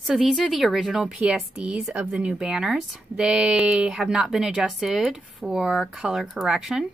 So these are the original PSDs of the new banners. They have not been adjusted for color correction.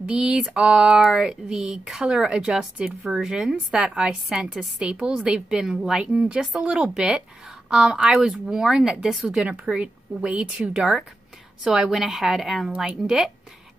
These are the color adjusted versions that I sent to Staples. They've been lightened just a little bit. Um, I was warned that this was going to way too dark, so I went ahead and lightened it.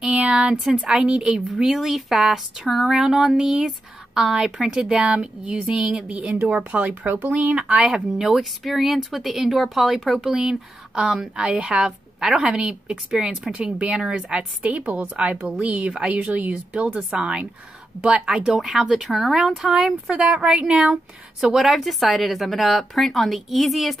And since I need a really fast turnaround on these, I printed them using the indoor polypropylene. I have no experience with the indoor polypropylene. Um, I have I don't have any experience printing banners at Staples, I believe. I usually use Build-A-Sign, but I don't have the turnaround time for that right now. So what I've decided is I'm going to print on the easiest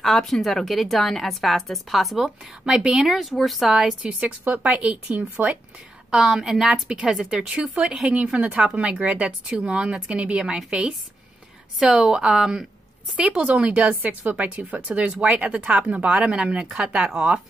options that'll get it done as fast as possible. My banners were sized to 6 foot by 18 foot. Um, and that's because if they're two foot hanging from the top of my grid, that's too long. That's going to be in my face. So um, Staples only does six foot by two foot. So there's white at the top and the bottom, and I'm going to cut that off.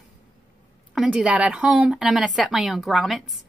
I'm going to do that at home, and I'm going to set my own grommets.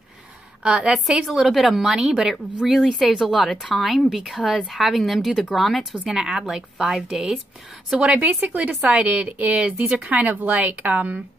Uh, that saves a little bit of money, but it really saves a lot of time because having them do the grommets was going to add like five days. So what I basically decided is these are kind of like um,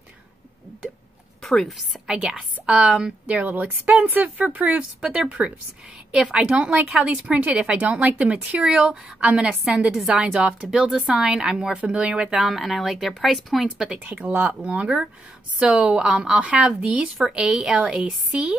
proofs, I guess. Um, they're a little expensive for proofs, but they're proofs. If I don't like how these printed, if I don't like the material, I'm going to send the designs off to Build-A-Sign. I'm more familiar with them and I like their price points, but they take a lot longer. So um, I'll have these for ALAC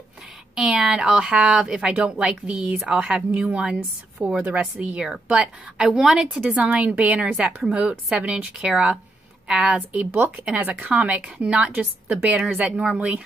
and I'll have, if I don't like these, I'll have new ones for the rest of the year. But I wanted to design banners that promote 7-inch Kara as a book and as a comic, not just the banners that normally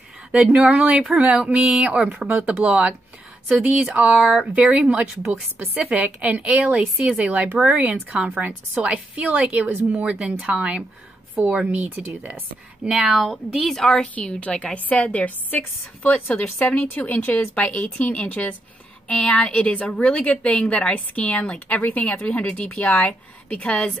that normally promote me or promote the blog. So these are very much book specific and ALAC is a librarians conference, so I feel like it was more than time for me to do this. Now, these are huge. Like I said, they're six foot, so they're 72 inches by 18 inches. And it is a really good thing that I scan like everything at 300 DPI because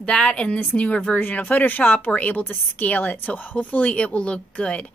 that and this newer version of Photoshop we're able to scale it. So hopefully it will look good.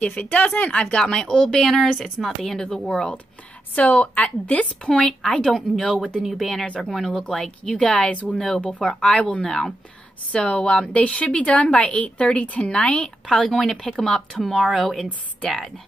If it doesn't, I've got my old banners. It's not the end of the world. So at this point, I don't know what the new banners are going to look like. You guys will know before I will know. So um, they should be done by 8.30 tonight. Probably going to pick them up tomorrow instead.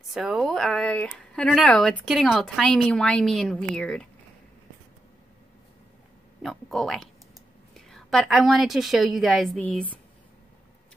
So I, I don't know. It's getting all timey-wimey and weird. No, go away. But I wanted to show you guys these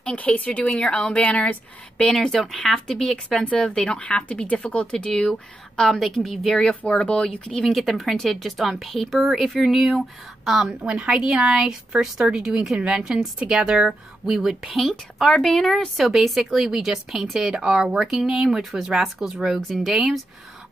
in case you're doing your own banners. Banners don't have to be expensive. They don't have to be difficult to do. Um, they can be very affordable. You could even get them printed just on paper if you're new. Um, when Heidi and I first started doing conventions together, we would paint our banners. So basically, we just painted our working name, which was Rascals, Rogues, and Dames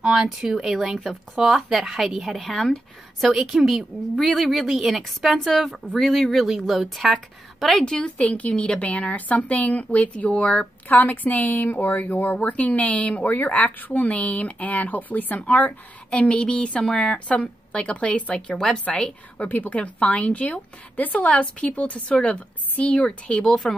onto a length of cloth that Heidi had hemmed. So it can be really, really inexpensive, really, really low tech, but I do think you need a banner, something with your comics name or your working name or your actual name and hopefully some art and maybe somewhere, some like a place like your website where people can find you. This allows people to sort of see your table from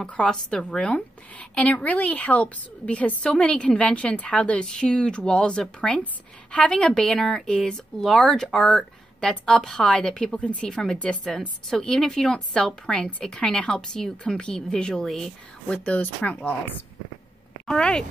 across the room. And it really helps because so many conventions have those huge walls of prints. Having a banner is large art that's up high that people can see from a distance. So even if you don't sell prints, it kind of helps you compete visually with those print walls. All right.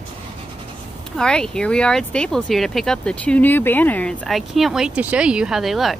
All right, here we are at Staples here to pick up the two new banners. I can't wait to show you how they look.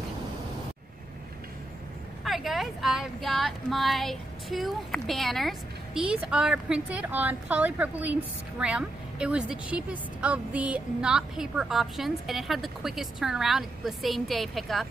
All right guys, I've got my two banners. These are printed on polypropylene scrim. It was the cheapest of the not paper options and it had the quickest turnaround, the same day pickup.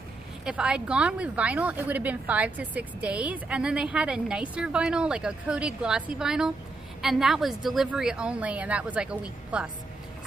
If I'd gone with vinyl, it would have been five to six days. And then they had a nicer vinyl, like a coated glossy vinyl, and that was delivery only, and that was like a week plus.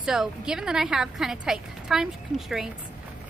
So given that I have kind of tight time constraints,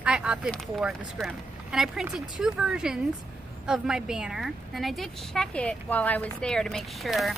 I opted for the scrim. And I printed two versions of my banner, and I did check it while I was there to make sure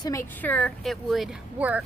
to make sure it would work.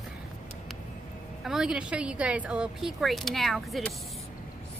I'm only going to show you guys a little peek right now because it is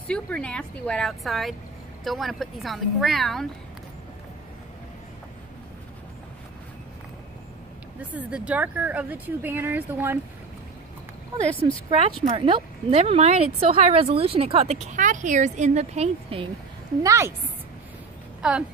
super nasty wet outside. Don't want to put these on the ground. This is the darker of the two banners, the one Oh, there's some scratch mark. Nope, never mind. It's so high resolution it caught the cat hairs in the painting. Nice. Um,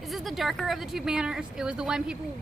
this is the darker of the two banners. It was the one people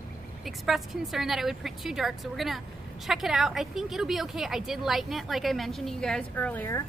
expressed concern that it would print too dark, so we're gonna check it out. I think it'll be okay. I did lighten it like I mentioned to you guys earlier.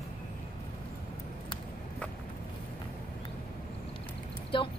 Don't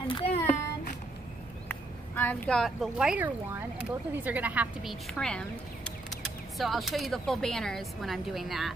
And then Got the lighter one, and both of these are gonna have to be trimmed. So I'll show you the full banners when I'm doing that.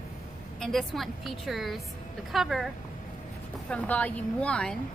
And this one features the cover from volume one.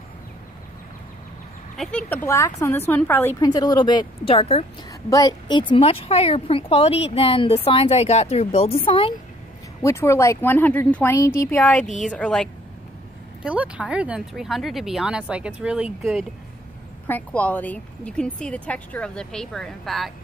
I think the blacks on this one probably printed a little bit darker, but it's much higher print quality than the signs I got through Build-A-Sign, which were like 120 DPI. These are like, they look higher than 300 to be honest. Like it's really good print quality. You can see the texture of the paper, in fact.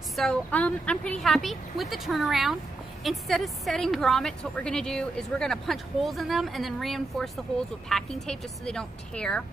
So um, I'm pretty happy with the turnaround. Instead of setting grommets, what we're gonna do is we're gonna punch holes in them and then reinforce the holes with packing tape just so they don't tear.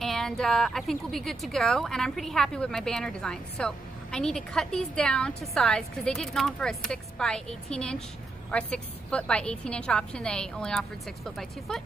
And uh, I think we'll be good to go. And I'm pretty happy with my banner design. So I need to cut these down to size because they didn't offer a six by 18 inch or six foot by 18 inch option. They only offered six foot by two foot.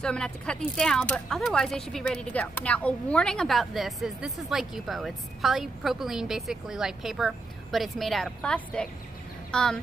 So I'm gonna have to cut these down, but otherwise they should be ready to go. Now, a warning about this is this is like Yupo. It's polypropylene, basically like paper, but it's made out of plastic. Um,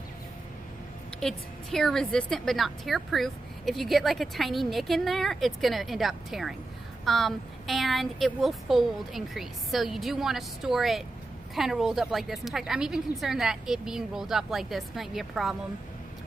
it's tear resistant, but not tear proof. If you get like a tiny nick in there, it's gonna end up tearing. Um, and it will fold and crease. So you do wanna store it kind of rolled up like this. In fact, I'm even concerned that it being rolled up like this might be a problem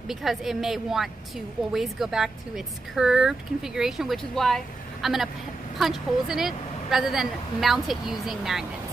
because it may want to always go back to its curved configuration, which is why I'm gonna punch holes in it rather than mount it using magnets.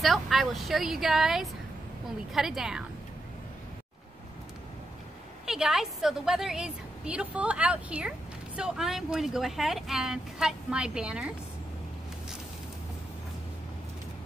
So I will show you guys when we cut it down. Hey guys, so the weather is beautiful out here. So I'm going to go ahead and cut my banners.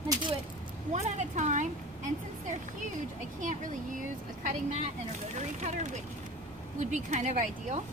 I'm gonna do it one at a time. And since they're huge, I can't really use a cutting mat and a rotary cutter, which would be kind of ideal.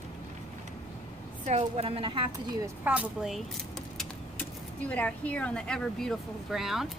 So what I'm gonna have to do is probably do it out here on the ever beautiful ground.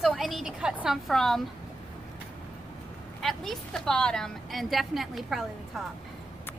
So I need to cut some from at least the bottom and definitely probably the top.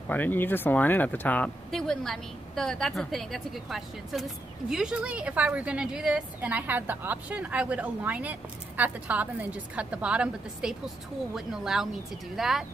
Why didn't you just align it at the top? They wouldn't let me. The, that's the thing. That's a good question. So this usually, if I were going to do this and I had the option, I would align it at the top and then just cut the bottom. But the Staples tool wouldn't allow me to do that.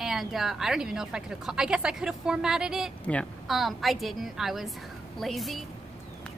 And uh, I don't even know if I could have. I guess I could have formatted it. Yeah. Um, I didn't. I was lazy,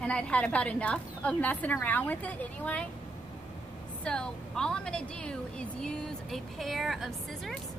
and I'd had about enough of messing around with it anyway. So all I'm going to do is use a pair of scissors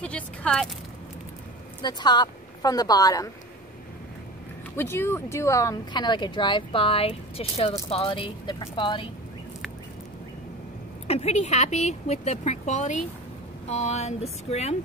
to just cut the top from the bottom. Would you do um, kind of like a drive-by to show the quality, the print quality? I'm pretty happy with the print quality on the scrim.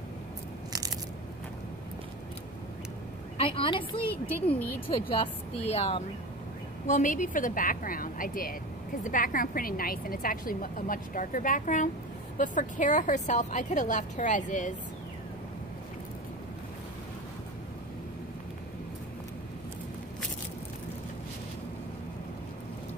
I honestly didn't need to adjust the, um, well maybe for the background I did because the background printed nice and it's actually a much darker background. But for Kara herself, I could have left her as is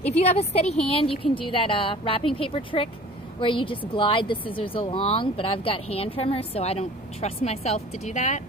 If you have a steady hand, you can do that uh, wrapping paper trick where you just glide the scissors along, but I've got hand tremors, so I don't trust myself to do that.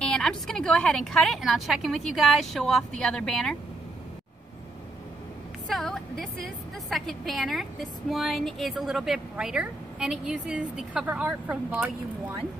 And I'm just gonna go ahead and cut it and I'll check in with you guys, show off the other banner. So this is the second banner. This one is a little bit brighter and it uses the cover art from volume one.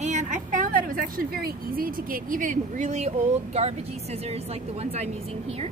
And I found that it was actually very easy to get even really old garbagey scissors like the ones I'm using here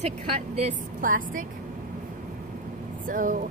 to cut this plastic. So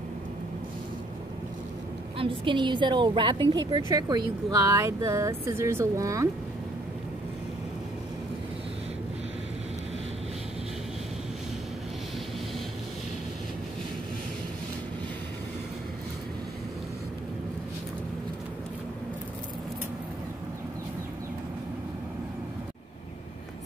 I'm just gonna use that old wrapping paper trick where you glide the scissors along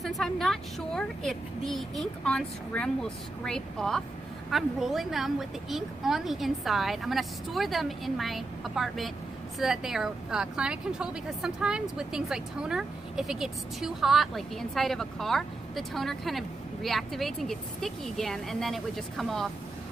since I'm not sure if the ink on scrim will scrape off, I'm rolling them with the ink on the inside. I'm gonna store them in my apartment so that they are uh, climate controlled because sometimes with things like toner, if it gets too hot, like the inside of a car, the toner kind of reactivates and gets sticky again and then it would just come off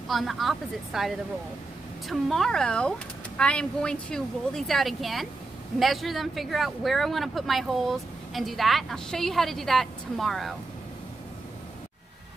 on the opposite side of the roll. Tomorrow, I am going to roll these out again, measure them, figure out where I want to put my holes and do that. I'll show you how to do that tomorrow.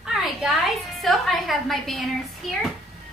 Alright guys, so I have my banners here.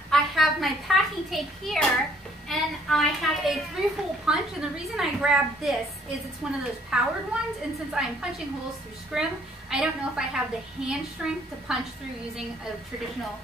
I have my packing tape here and I have a three-hole punch and the reason I grabbed this is it's one of those powered ones and since I'm punching holes through scrim, I don't know if I have the hand strength to punch through using a traditional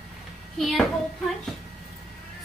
hand hole punch.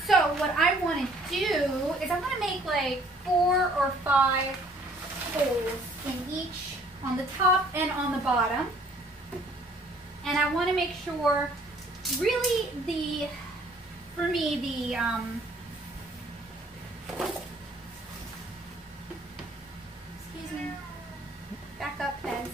So what I want to do is I'm going to make like four or five holes in each on the top and on the bottom. And I want to make sure really the for me, the, um, excuse me, back up, Pez.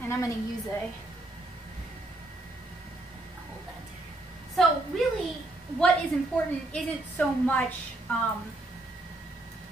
And I'm going to use a, hold that. So really, what is important isn't so much um,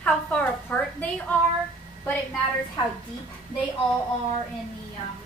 how far apart they are, but it matters how deep they all are in the, um,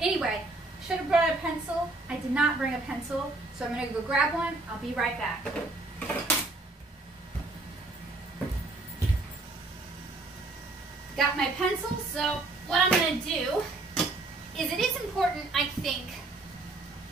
anyway, should have brought a pencil. I did not bring a pencil, so I'm to go grab one. I'll be right back. Got my pencil, so what I'm to do is it is important, I think,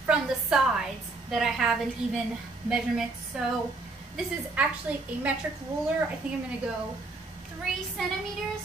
from the sides that I have an even measurement. So this is actually a metric ruler. I think I'm going to go three centimeters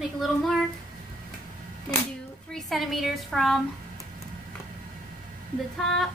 make a little mark, and do three centimeters from the top.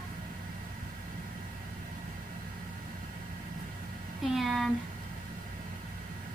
And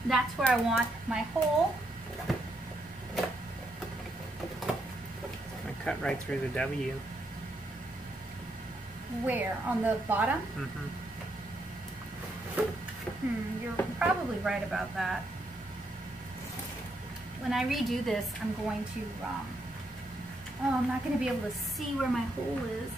that's where I want my hole. Cut right through the W. Where? On the bottom? Mm-hmm. Hmm, you're probably right about that when I redo this, I'm going to, um, oh, I'm not going to be able to see where my hole is.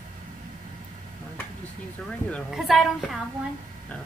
Why don't you just use a regular hole? Because I don't have one. Oh.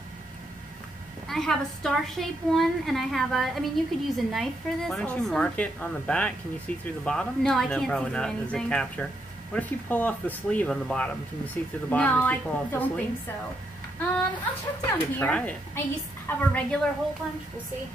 I have a star-shaped one, and I have a, I mean, you could use a knife for this Why don't also. you mark it on the back? Can you see through the bottom? No, I no, can't probably see through not. There's a anything. capture. What if you pull off the sleeve on the bottom? Can you see through the No, bottom if you I pull off don't the sleeve? think so. Um, I'll check down You here. try it. I used to have a regular hole punch. We'll see.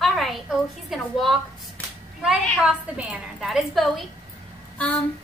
All right. Oh, he's gonna walk right across the banner. That is Bowie. Um.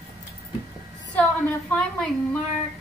So I'm gonna find my mark.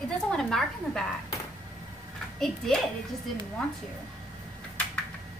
It doesn't want to mark in the back. It did. It just didn't want to.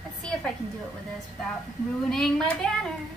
Let's see if I can do it with this without ruining my banner.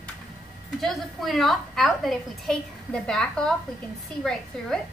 Joseph pointed off, out that if we take the back off, we can see right through it.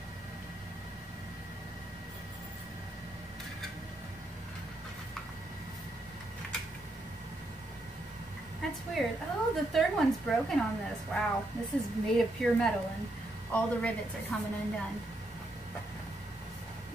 That's weird. Oh, the third one's broken on this. Wow, this is made of pure metal and all the rivets are coming undone.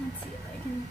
Let's see if I can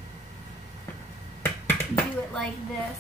do it like this.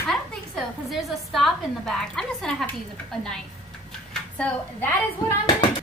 I don't think so, because there's a stop in the back. I'm just going to have to use a, a knife. So that is what I'm to do.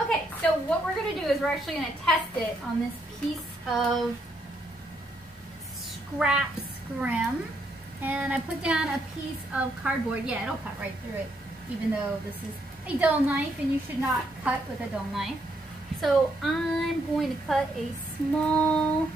Okay, so what we're going to do is we're actually going to test it on this piece of scrap scrim. And I put down a piece of cardboard. Yeah, it'll cut right through it, even though this is a dull knife and you should not cut with a dull knife. So I'm going a small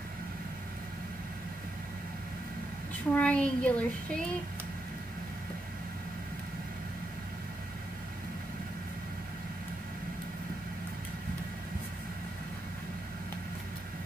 triangular shape.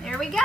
There we go.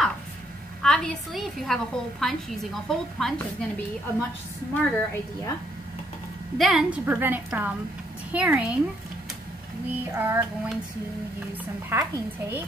Obviously, if you have a hole punch, using a hole punch is going to be a much smarter idea. Then, to prevent it from tearing, we are going to use some packing tape.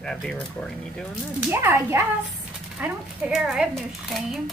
That be recording you doing this? Yeah, I guess. I don't care. I have no shame.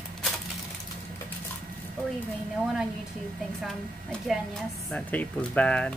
Believe me, no one on YouTube thinks I'm a genius. That tape was bad.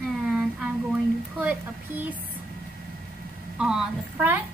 And I'm going to put a piece on the front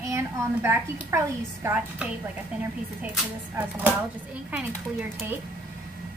and on the back. You could probably use scotch tape, like a thinner piece of tape for this as well, just any kind of clear tape.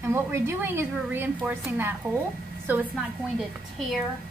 And what we're doing is we're reinforcing that hole so it's not going to tear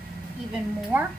even more.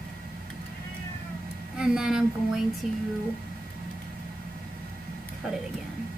And then I'm going to cut it again.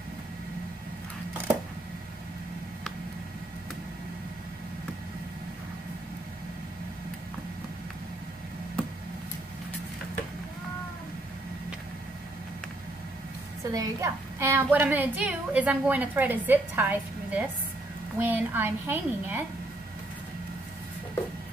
So there you go. And what I'm going to do is I'm going to thread a zip tie through this when I'm hanging it.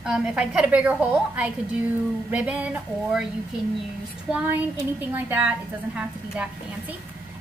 Um, if I cut a bigger hole, I could do ribbon or you can use twine, anything like that. It doesn't have to be that fancy.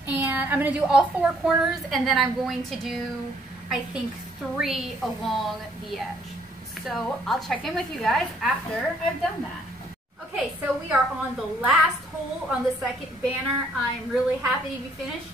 And I'm going to do all four corners and then I'm going to do, I think, three along the edge. So I'll check in with you guys after I've done that. Okay, so we are on the last hole on the second banner. I'm really happy to be finished.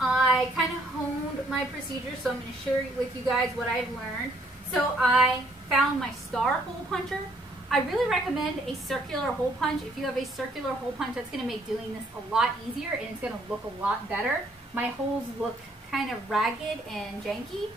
I kind of honed my procedure, so I'm going to share with you guys what I've learned. So I found my star hole puncher. I really recommend a circular hole punch. If you have a circular hole punch, that's going to make doing this a lot easier and it's going to look a lot better. My holes look kind of ragged and janky,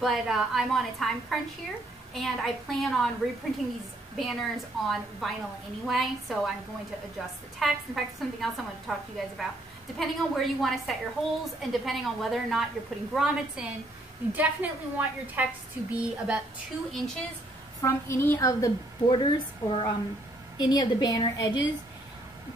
but uh, I'm on a time crunch here and I plan on reprinting these banners on vinyl anyway, so I'm going to adjust the text. In fact, something else I want to talk to you guys about. Depending on where you want to set your holes and depending on whether or not you're putting grommets in, you definitely want your text to be about two inches from any of the borders or um, any of the banner edges.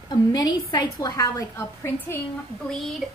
Uh, many sites will have like a printing bleed.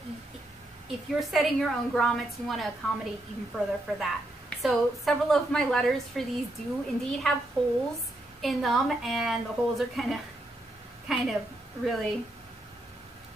If you're setting your own grommets, you want to accommodate even further for that. So several of my letters for these do indeed have holes in them and the holes are kind of kind of really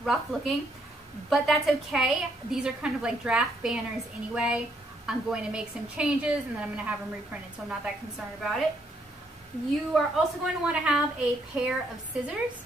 rough looking but that's okay. These are kind of like draft banners anyway. I'm going to make some changes and then I'm going to have them reprinted so I'm not that concerned about it. You are also going to want to have a pair of scissors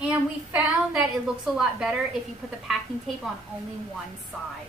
and we found that it looks a lot better if you put the packing tape on only one side.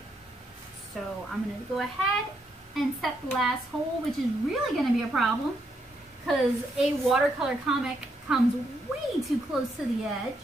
So I'm going to go ahead and set the last hole which is really going to be a problem because a watercolor comic comes way too close to the edge.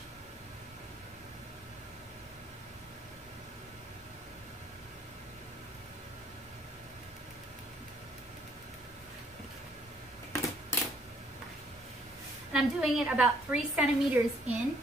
I'm doing it about three centimeters in.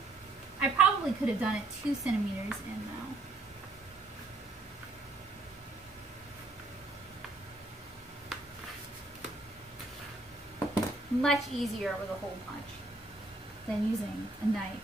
I probably could have done it two centimeters in though. much easier with a hole punch than using a knife.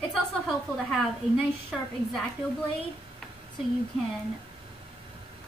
It's also helpful to have a nice sharp X-Acto blade so you can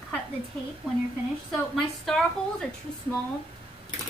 cut the tape when you're finished. So my star holes are too small,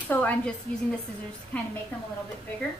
so I'm just using the scissors to kind of make them a little bit bigger.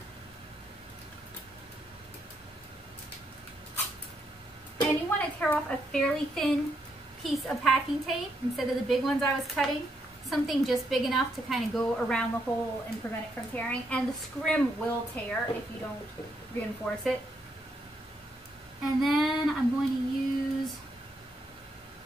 And you want to tear off a fairly thin piece of packing tape instead of the big ones I was cutting something just big enough to kind of go around the hole and prevent it from tearing. And the scrim will tear if you don't reinforce it. And then I'm going to use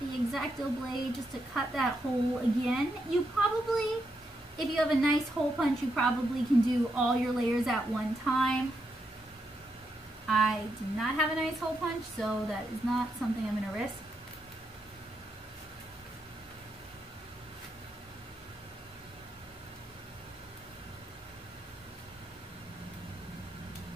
the X-Acto blade just to cut that hole again. You probably, if you have a nice hole punch, you probably can do all your layers at one time. I do not have a nice hole punch, so that is not something I'm going to risk.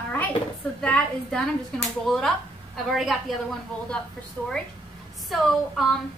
All right, so that is done. I'm just gonna roll it up. I've already got the other one rolled up for storage. So um,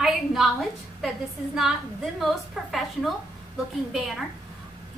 I acknowledge that this is not the most professional looking banner.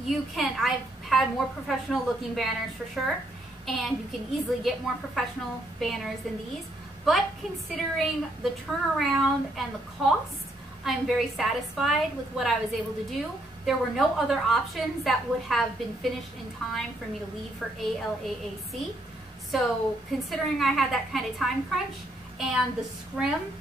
You can, I've had more professional looking banners for sure, and you can easily get more professional banners than these. But considering the turnaround and the cost, I'm very satisfied with what I was able to do. There were no other options that would have been finished in time for me to leave for ALAAC. So considering I had that kind of time crunch and the scrim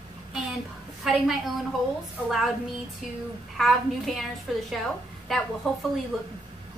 and cutting my own holes allowed me to have new banners for the show that will hopefully look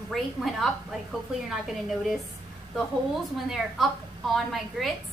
great when up. Like hopefully you're not going to notice the holes when they're up on my grids.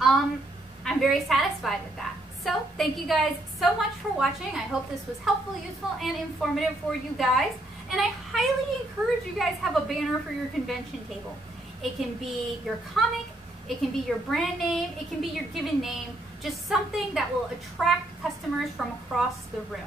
Um, I'm very satisfied with that. So thank you guys so much for watching. I hope this was helpful, useful, and informative for you guys. And I highly encourage you guys have a banner for your convention table. It can be your comic, it can be your brand name, it can be your given name, just something that will attract customers from across the room.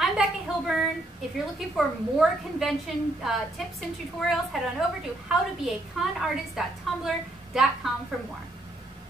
I'm Becca Hillburn. If you're looking for more convention uh, tips and tutorials, head on over to howtobeaconartist.tumblr.com for more.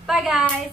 Bye guys!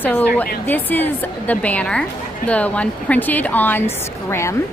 So this is the banner, the one printed on Scrim.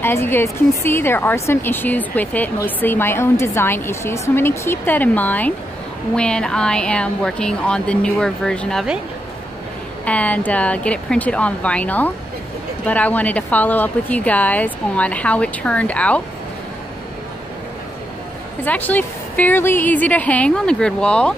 As you guys can see, there are some issues with it, mostly my own design issues. So I'm to keep that in mind when I am working on the newer version of it and uh, get it printed on vinyl. But I wanted to follow up with you guys on how it turned out. It's actually fairly easy to hang on the grid wall.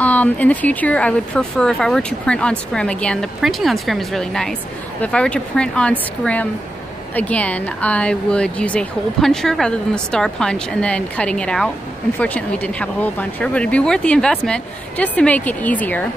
Um, in the future, I would prefer if I were to print on Scrim again, the printing on Scrim is really nice, but if I were to print on Scrim again, I would use a hole puncher rather than the star punch and then cutting it out. Unfortunately, we didn't have a hole puncher, but it'd be worth the investment just to make it easier.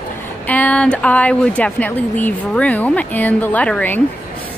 And I would definitely leave room in the lettering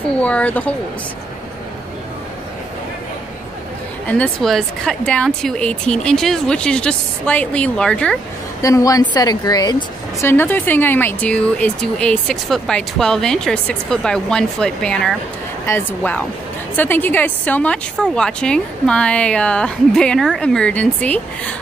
for the holes. And this was cut down to 18 inches, which is just slightly larger than one set of grids. So another thing I might do is do a 6 foot by 12 inch or 6 foot by 1 foot banner as well. So thank you guys so much for watching my uh, banner emergency.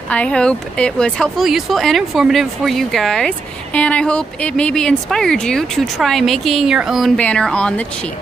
I hope it was helpful, useful, and informative for you guys. And I hope it maybe inspired you to try making your own banner on the cheap.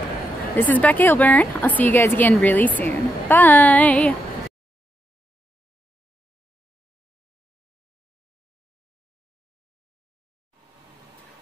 This is Becca Hillburn. I'll see you guys again really soon. Bye!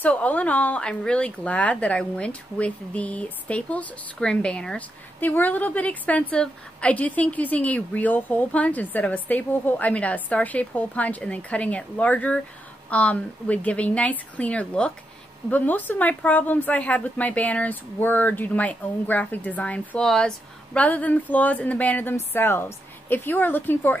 So all in all, I'm really glad that I went with the Staples Scrim banners. They were a little bit expensive. I do think using a real hole punch instead of a staple hole, I mean a star-shaped hole punch and then cutting it larger um, would give a nice cleaner look. But most of my problems I had with my banners were due to my own graphic design flaws rather than the flaws in the banner themselves. If you are looking for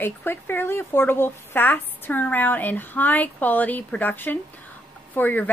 a quick, fairly affordable, fast turnaround, and high quality production for your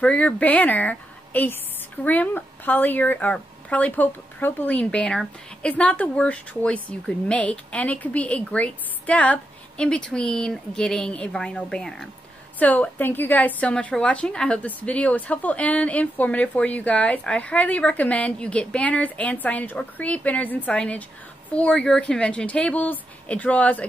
for your banner, a scrim polyur or polypropylene banner is not the worst choice you could make, and it could be a great step in between getting a vinyl banner. So thank you guys so much for watching. I hope this video was helpful and informative for you guys. I highly recommend you get banners and signage or create banners and signage for your convention tables. It draws a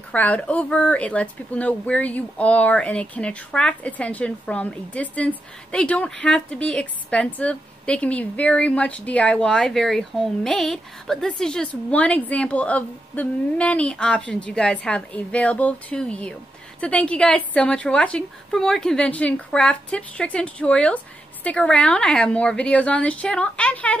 crowd over, it lets people know where you are, and it can attract attention from a distance. They don't have to be expensive. They can be very much DIY, very homemade, but this is just one example of the many options you guys have available to you. So thank you guys so much for watching. For more convention craft tips, tricks, and tutorials, Stick around, I have more videos on this channel, and head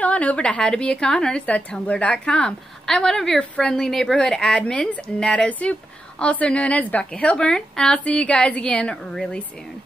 on over to howtobeaconartist.tumblr.com. I'm one of your friendly neighborhood admins, Natto Soup, also known as Becca Hillburn, and I'll see you guys again really soon.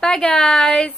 Bye guys!